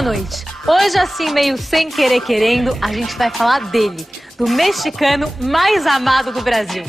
Boa noite. Hoje, assim, meio sem querer querendo, a gente vai falar dele, do mexicano mais amado do Brasil.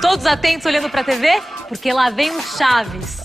Todos atentos olhando pra TV? Porque lá vem o Chaves.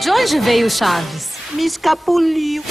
De onde veio o Chaves? Me escapuliu.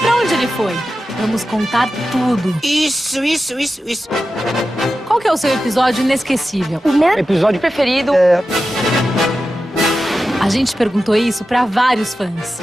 Pra onde ele foi? Vamos contar tudo. Isso, isso, isso, isso. Qual que é o seu episódio inesquecível? O meu episódio preferido É. A gente perguntou isso pra vários fãs.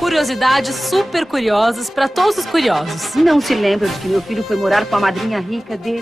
Curiosidades super curiosas pra todos os curiosos. não se lembra de que meu filho foi morar com a madrinha rica dele.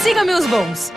Siga meus bons.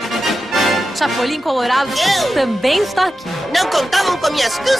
Chapolin Colorado Eu? também está aqui. Não contavam com minha astúcia.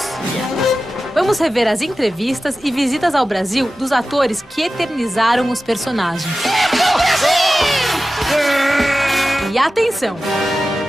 Vamos rever as entrevistas e visitas ao Brasil dos atores que eternizaram os personagens. E atenção!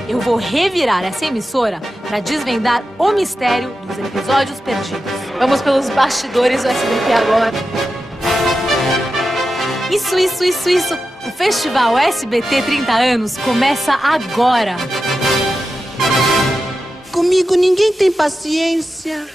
Eu vou revirar essa emissora para desvendar o mistério dos episódios perdidos. Vamos pelos bastidores do SBT agora. Isso, isso, isso, isso! O Festival SBT 30 anos começa agora! Comigo ninguém tem paciência.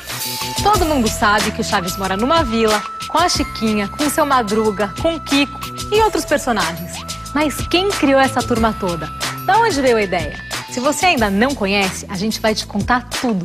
Todo mundo sabe que o Chaves mora numa vila, com a Chiquinha, com seu Madruga, com o Kiko e outros personagens. Mas quem criou essa turma toda? Da onde veio a ideia? Se você ainda não conhece, a gente vai te contar tudo.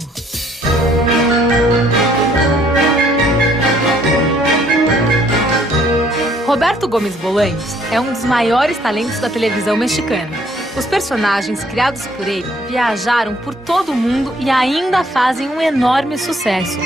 Roberto Gomes Bolanhos é um dos maiores talentos da televisão mexicana. Os personagens criados por ele viajaram por todo o mundo e ainda fazem um enorme sucesso.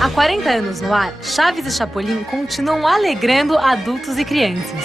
Há 40 anos no ar, Chaves e Chapolin continuam alegrando adultos e crianças.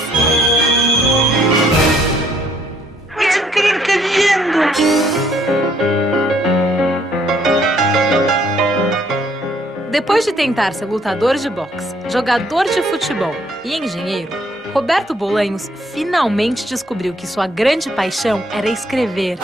Depois de tentar ser lutador de boxe, jogador de futebol e engenheiro, Roberto Bolanhos finalmente descobriu que sua grande paixão era escrever.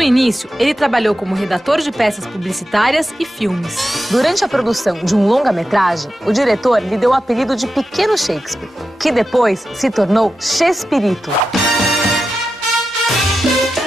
No início, ele trabalhou como redator de peças publicitárias e filmes. Durante a produção de um longa-metragem, o diretor lhe deu o apelido de Pequeno Shakespeare, que depois se tornou Chespirito.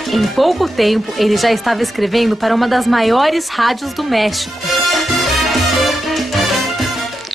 Em pouco tempo, ele já estava escrevendo para uma das maiores rádios do México.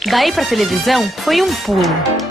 Daí para televisão foi um pulo.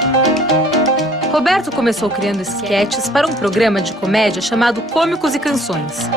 Roberto começou criando esquetes para um programa de comédia chamado Cômicos e Canções.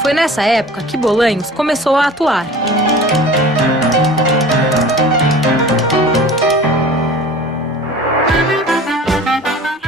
Foi nessa época que Bolanhos começou a atuar.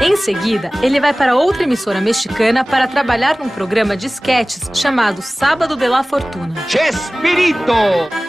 Em seguida, ele vai para outra emissora mexicana para trabalhar num programa de esquetes chamado Sábado de la Fortuna. Chespirito!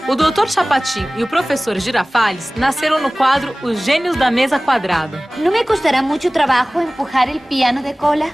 O Dr. Chapatin e o professor Girafales nasceram no quadro Os Gênios da Mesa Quadrada. ¿No me costará mucho trabajo empujar el piano de cola?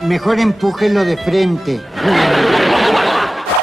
Mejor empújelo de frente.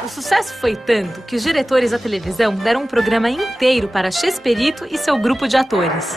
O sucesso foi tanto que os diretores da televisão deram um programa inteiro para Chespirito e seu grupo de atores.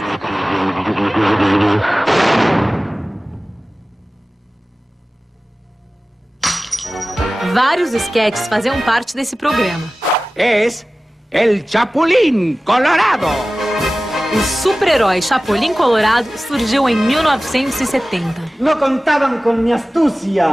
Vários esquetes faziam parte desse programa. Es el Chapulín Colorado. O super-herói Chapolin Colorado surgiu em 1970. No contaban con mi astucia.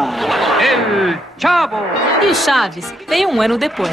El Chavo. E o Chaves veio um ano depois.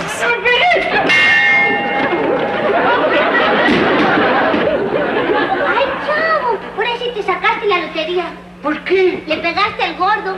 ¡Ay, chavo! Por eso te sacaste la lotería. ¿Por qué? Le pegaste al gordo.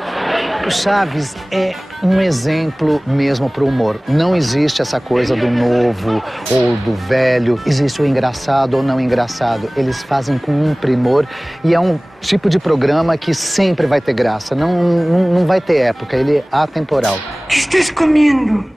O Chaves é um exemplo mesmo para o humor. Não existe essa coisa do novo ou do velho. Existe o engraçado ou não engraçado. Eles fazem com um primor e é um tipo de programa que sempre vai ter graça. Não, não, não vai ter época, ele é atemporal. ¿Qué estás comiendo?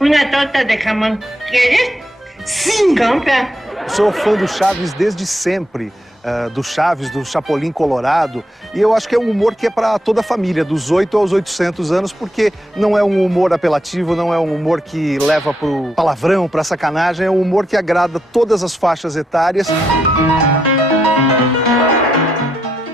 Una torta de. ¿Quieres? Sí. Compra. Sou fã do Chaves desde sempre. Ah, do Chaves, do Chapolin Colorado. E eu acho que é um humor que é para toda a família, dos 8 aos 800 anos, porque não é um humor apelativo, não é um humor que leva pro palavrão, pra sacanagem, é um humor que agrada todas as faixas etárias.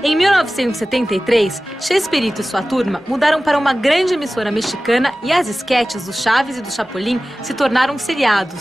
Em 1973, Chespirito e sua turma mudaram para uma grande emissora mexicana e as esquetes do Chaves e do Chapolin se tornaram seriados.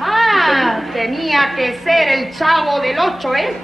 Ah, tenía que ser el chavo del ocho, ¿eh?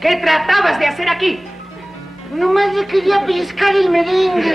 ¿Qué tratabas de hacer aquí? Nomás eu queria piscar el merengue.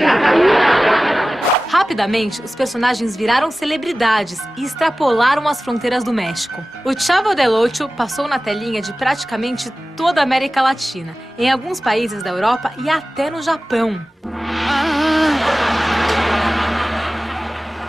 Rapidamente, os personagens viraram celebridades e extrapolaram as fronteiras do México. O Chavo del Ocho passou na telinha de praticamente toda a América Latina, em alguns países da Europa e até no Japão.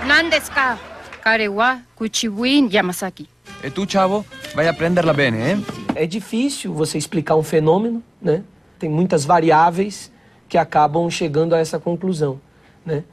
Nandeska, Karewa, Kuchiwin, Yamasaki. E tu, chavo, vai aprenderla bene, hein? É difícil você explicar um fenômeno, né? Tem muitas variáveis que acabam chegando a essa conclusão, né?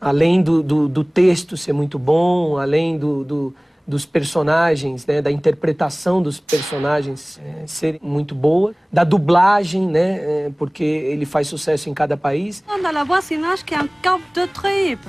Além do, do, do texto ser muito bom, além do, do dos personagens, né, da interpretação dos personagens é, ser muito boa, da dublagem, né, é, porque ele faz sucesso em cada país. Dans la voix s'image qui est un cap de tripe.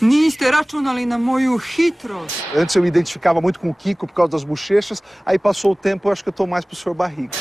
Niste računali na moju hitrost. Antes eu me identificava muito com o Kiko por causa das bochechas, aí passou o tempo, eu acho que eu tô mais pro Sr. Barriga.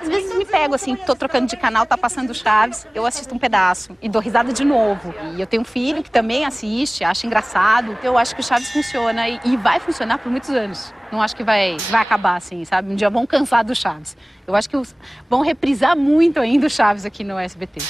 Às vezes me pego assim, tô trocando de canal, tá passando Chaves, eu assisto um pedaço e dou risada de novo. E eu tenho um filho que também assiste, acha engraçado. Eu acho que o Chaves funciona e, e vai funcionar por muitos anos. Não acho que vai, vai acabar assim, sabe? Um dia vão cansar do Chaves. Eu acho que os- vão reprisar muito ainda o Chaves aqui no SBT.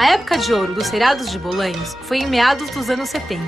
A época de ouro dos seriados de Bolanhos foi em meados dos anos 70.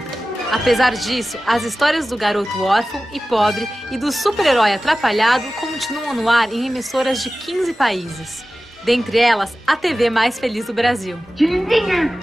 Apesar disso, as histórias do garoto órfão e pobre e do super-herói atrapalhado continuam no ar em emissoras de 15 países. Dentre elas, a TV mais feliz do Brasil. Chilindrina.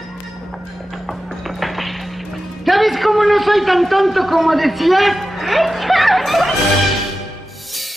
¿Sabes cómo no soy tan tonto como decías?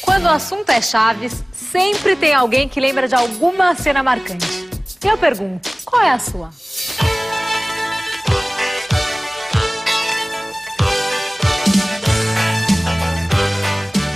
Quando o assunto é Chaves, sempre tem alguém que lembra de alguma cena marcante. E eu pergunto, qual é a sua?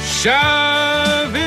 Chaves!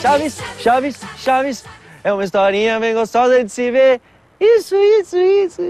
Chaves, Chaves, Chaves. É uma historinha bem gostosa de se ver. Isso, isso, isso.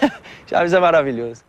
Chaves é maravilhoso.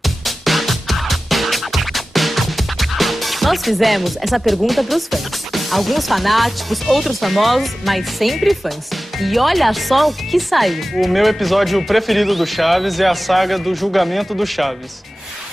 Nós fizemos essa pergunta para os fãs. Alguns fanáticos, outros famosos, mas sempre fãs. E olha só o que saiu. O meu episódio preferido do Chaves é a saga do julgamento do Chaves.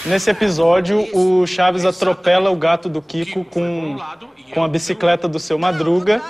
Nesse episódio, o Chaves atropela o gato do Kiko com, com a bicicleta do seu Madruga.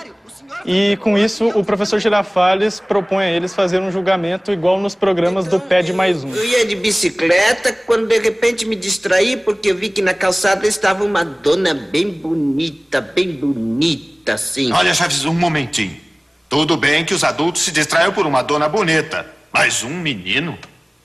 E com isso, o professor Girafales propõe a eles fazer um julgamento igual nos programas do Pede Mais Um. Eu ia de bicicleta quando de repente me distraí porque eu vi que na calçada estava uma dona bem bonita, bem bonita, assim. Olha, Chaves, um momentinho. Tudo bem que os adultos se distraiam por uma dona bonita, mas um menino?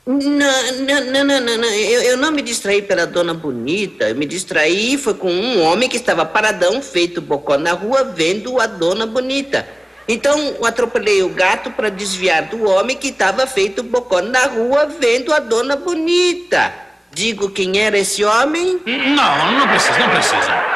Não, não, não, não, não. Eu, eu não me distraí pela dona bonita. Eu me distraí foi com um homem que estava paradão, feito bocó na rua, vendo a dona bonita. Então, eu atropelei o gato para desviar do homem que estava feito bocó na rua, vendo a dona bonita. Digo quem era esse homem? Não, não precisa, não precisa.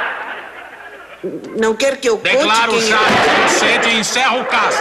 Não quer que eu conte Declaro quem Chaves inocente e encerro o caso.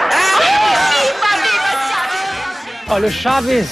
Olha, o Chaves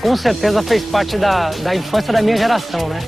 com certeza fez parte da, da infância da minha geração, né?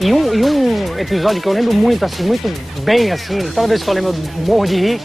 E um, e um episódio que eu lembro muito, assim, muito bem, assim, toda vez que eu lembro eu morro de rir,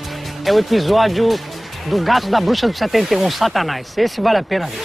é o episódio do Gato da Bruxa do 71, Satanás. Esse vale a pena ver.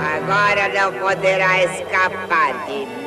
Agora não poderá escapar de mim.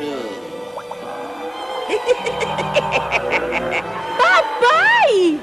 Papai!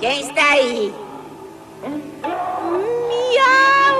Quem está aí? Miau!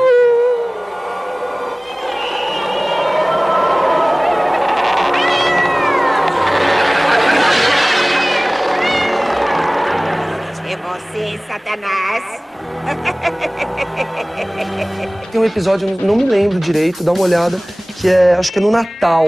É você, Satanás? Tem um episódio, não me lembro direito, dá uma olhada, que é, acho que é no Natal.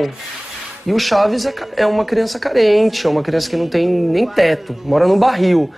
E o Chaves é, é uma criança carente, é uma criança que não tem nem teto, mora no barril.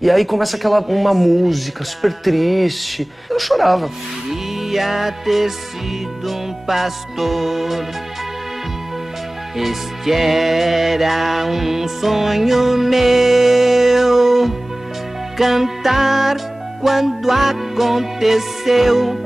E aí começa aquela uma música super triste. Eu chorava. Queria ter sido um pastor. Este era um sonho meu. Cantar quando aconteceu,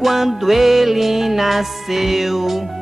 quando ele nasceu.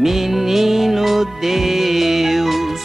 Menino Deus.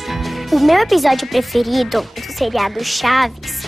O meu episódio preferido do seriado Chaves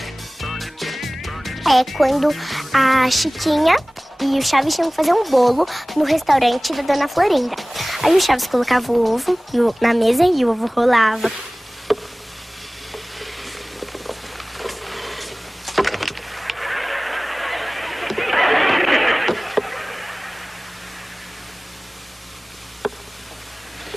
é quando a Chiquinha e o Chaves tinham que fazer um bolo no restaurante da Dona Florinda. Aí o Chaves colocava o ovo e o- na mesa e o ovo rolava.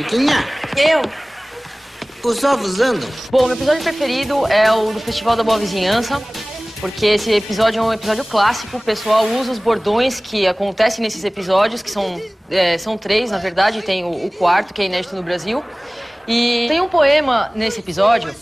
Chiquinha, Eu? os ovos andam? Bom, meu episódio preferido é o do Festival da Boa Vizinhança, porque esse episódio é um episódio clássico. O pessoal usa os bordões que acontecem nesses episódios, que são, é, são três, na verdade, tem o, o quarto, que é inédito no Brasil. E tem um poema nesse episódio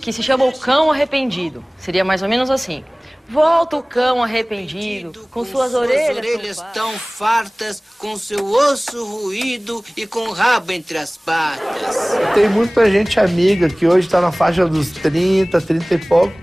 que se chama O Cão Arrependido. Seria mais ou menos assim. Volta o cão arrependido, com suas orelhas. orelhas tão fartas, com seu osso ruído e com o rabo entre as patas. Tem muita gente amiga que hoje tá na faixa dos 30, 30 e pouco.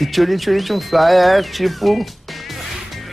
E Tchulin Tchulin Tchum Fly é tipo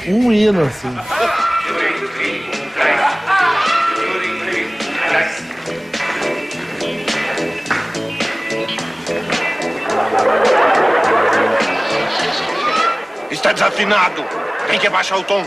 um hino, assim. Está desafinado. Tem que abaixar o tom.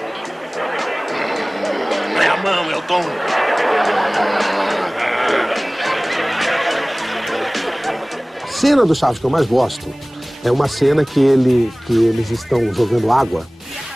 Não é a mão, é o tom. cena do Chaves que eu mais gosto é uma cena que, ele, que eles estão jogando água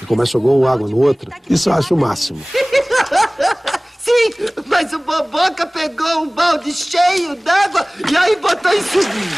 e começa a jogar uma água no outro. Isso eu acho o máximo. Sim, mas o Boboca pegou um balde cheio d'água e aí botou em subir.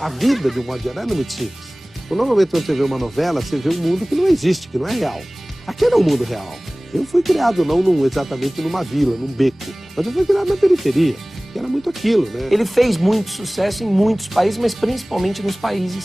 A vida, de um modo geral, é muito simples. Normalmente, quando você vê uma novela, você vê um mundo que não existe, que não é real. Aquele é o mundo real. Eu fui criado não num- exatamente numa vila, num beco, mas eu fui criado na periferia, que era muito aquilo, né? Ele fez muito sucesso em muitos países, mas principalmente nos países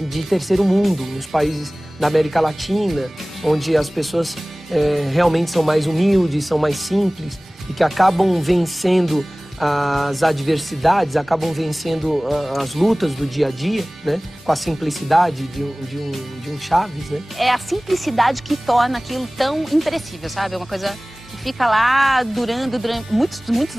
de terceiro mundo, nos países da América Latina, onde as pessoas eh, realmente são mais humildes, são mais simples e que acabam vencendo as adversidades, acabam vencendo ah, as lutas do dia a dia, né? Com a simplicidade de um, de um, de um Chaves, né? É a simplicidade que torna aquilo tão imperecível, sabe? É uma coisa que fica lá durando, durante muitos, muitos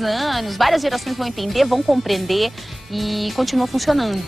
anos, várias gerações vão entender, vão compreender e continua funcionando.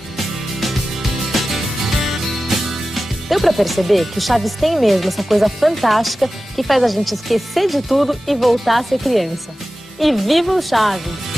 Deu pra perceber que o Chaves tem mesmo essa coisa fantástica que faz a gente esquecer de tudo e voltar a ser criança. E viva o Chaves!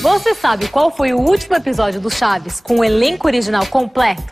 Você sabe qual foi o último episódio do Chaves com o elenco original completo?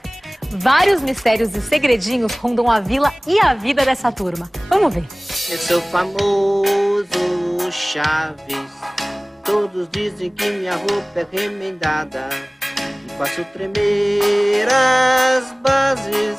Vários mistérios e segredinhos rondam a vila e a vida dessa turma. Vamos ver. Eu sou famoso Chaves. Todos dizem que minha roupa é remendada. E faço tremer as bases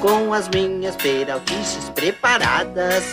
com as minhas peraltices preparadas.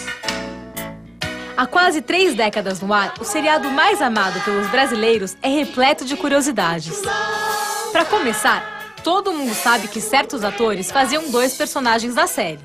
Há quase três décadas no ar, o seriado mais amado pelos brasileiros é repleto de curiosidades. Para começar, todo mundo sabe que certos atores faziam dois personagens da série.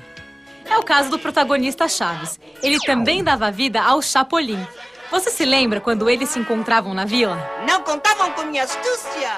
É o caso do protagonista Chaves. Ele também dava vida ao Chapolin. Você se lembra quando eles se encontravam na vila? Não contavam com minha astúcia.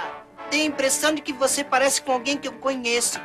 Tenho a impressão de que você parece com alguém que eu conheço.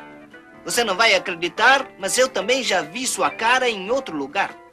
Você não vai acreditar, mas eu também já vi sua cara em outro lugar.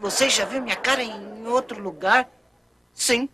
Você já viu minha cara em outro lugar? Sim.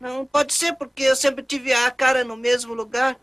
Não pode ser porque eu sempre tive a cara no mesmo lugar.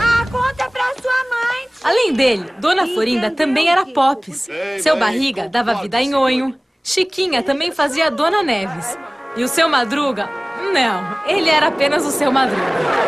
Ah, conta pra sua mãe. Além dele, Dona Florinda também era Pops. Seu barriga dava vida a Nhonho. Chiquinha também fazia Dona Neves. E o seu Madruga? Não, ele era apenas o seu Madruga.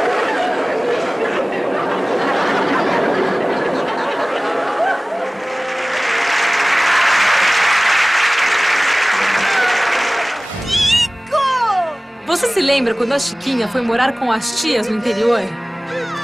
Se lembra quando a Chiquinha foi morar com as tias no interior?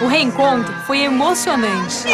O reencontro foi emocionante.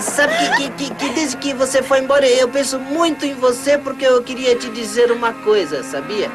Sabe que, que, que, que desde que você foi embora eu penso muito em você porque eu queria te dizer uma coisa, sabia?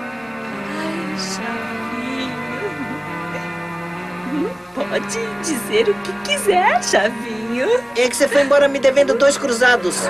Pode dizer o que quiser, Chavinho. É que você foi embora me devendo dois cruzados.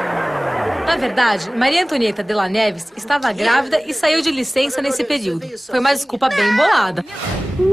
Na verdade, Maria Antonieta de La Neves estava grávida e saiu de licença nesse período. Foi uma desculpa bem bolada.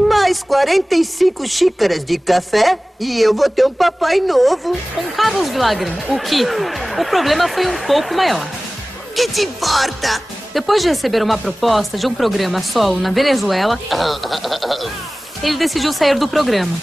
Mais 45 xícaras de café e eu vou ter um papai novo. Com Carlos Villagrán, o Kiko, o problema foi um pouco maior. que te importa? Depois de receber uma proposta de um programa solo na Venezuela, ele decidiu sair do programa.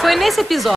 Foi nesse episódio